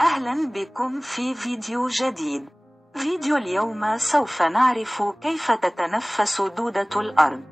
أهلا بكم في فيديو جديد. فيديو اليوم سوف نعرف كيف تتنفس دودة الأرض.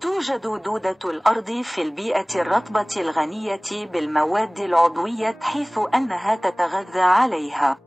توجد دودة الأرض في البيئة الرطبة الغنية بالمواد العضوية حيث أنها تتغذى عليها.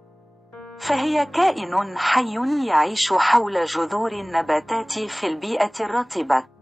فهي كائن حي يعيش حول جذور النباتات في البيئة الرطبة.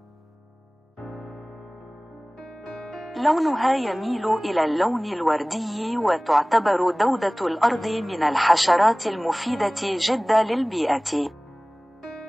لونها يميل إلى اللون الوردي وتعتبر دودة الأرض من الحشرات المفيدة جدا للبيئة.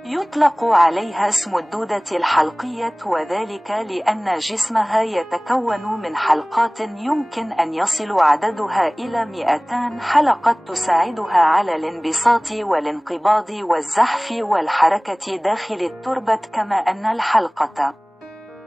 يطلق عليها اسم الدودة الحلقية وذلك لأن جسمها يتكون من حلقات يمكن أن يصل عددها إلى 200 حلقة تساعدها على الانبساط والانقباض والزحف والحركة داخل التربة كما أن الحلقة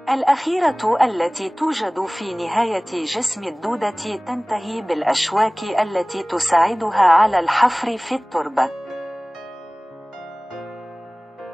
الأخيرة التي توجد في نهاية جسم الدودة تنتهي بالأشواك التي تساعدها على الحفر في التربة.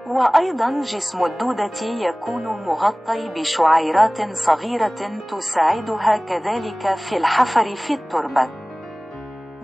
وأيضا جسم الدودة يكون مغطي بشعيرات صغيرة تساعدها كذلك في الحفر في التربة.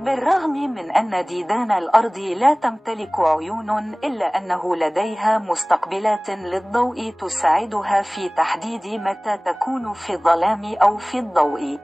بالرغم من أن ديدان الأرض لا تمتلك عيون إلا أنه لديها مستقبلات للضوء تساعدها في تحديد متى تكون في الظلام أو في الضوء.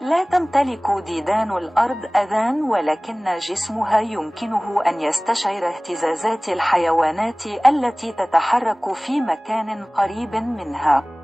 لا تمتلك ديدان الأرض أذان ولكن جسمها يمكنه أن يستشعر اهتزازات الحيوانات التي تتحرك في مكان قريب منها.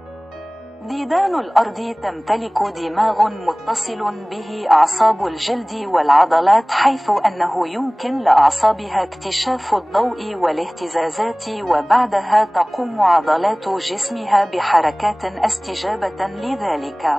ديدان الأرض تمتلك دماغ متصل به أعصاب الجلد والعضلات حيث أنه يمكن لأعصابها اكتشاف الضوء والاهتزازات وبعدها تقوم عضلات جسمها بحركات استجابة لذلك.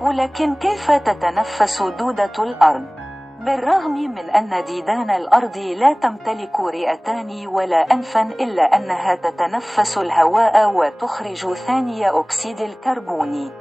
ولكن كيف تتنفس دودة الأرض؟ بالرغم من أن ديدان الأرض لا تمتلك رئتان ولا أنفا إلا أنها تتنفس الهواء وتخرج ثاني أكسيد الكربون.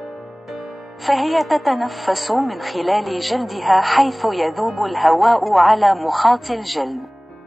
فهي تتنفس من خلال جلدها حيث يذوب الهواء على مخاط الجلد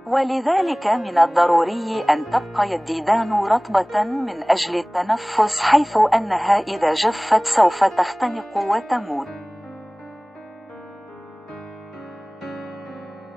ولذلك من الضروري أن تبقى الديدان رطبة من أجل التنفس حيث أنها إذا جفت سوف تختنق وتموت.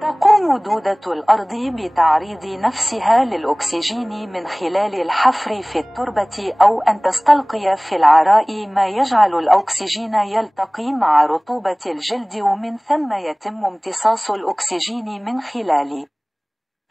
تقوم دودة الأرض بتعريض نفسها للأكسجين من خلال الحفر في التربة أو أن تستلقي في العراء ما يجعل الأكسجين يلتقي مع رطوبة الجلد ومن ثم يتم امتصاص الأكسجين من خلال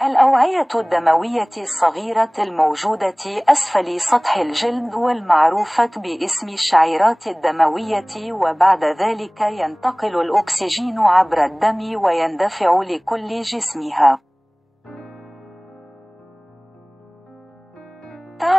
الأوعية الدموية الصغيرة الموجودة أسفل سطح الجلد والمعروفة باسم الشعيرات الدموية وبعد ذلك ينتقل الأكسجين عبر الدم ويندفع لكل جسمها.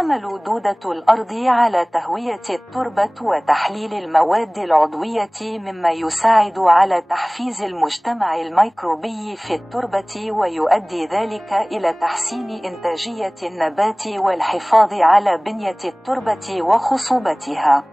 تعمل دودة الأرض على تهوية التربة وتحليل المواد العضوية مما يساعد على تحفيز المجتمع الميكروبي في التربة ويؤدي ذلك إلى تحسين إنتاجية النبات والحفاظ على بنية التربة وخصوبتها.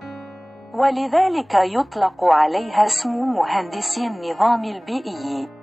ولذلك يطلق عليها اسم مهندسي النظام البيئي.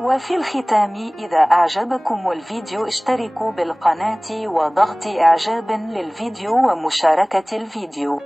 وفي الختام إذا أعجبكم الفيديو اشتركوا بالقناة وضغط إعجاب للفيديو ومشاركة الفيديو.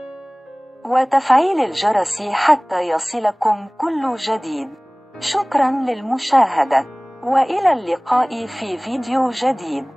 وتفعيل الجرس حتى يصلكم كل جديد. شكرا للمشاهدة وإلى اللقاء في فيديو جديد.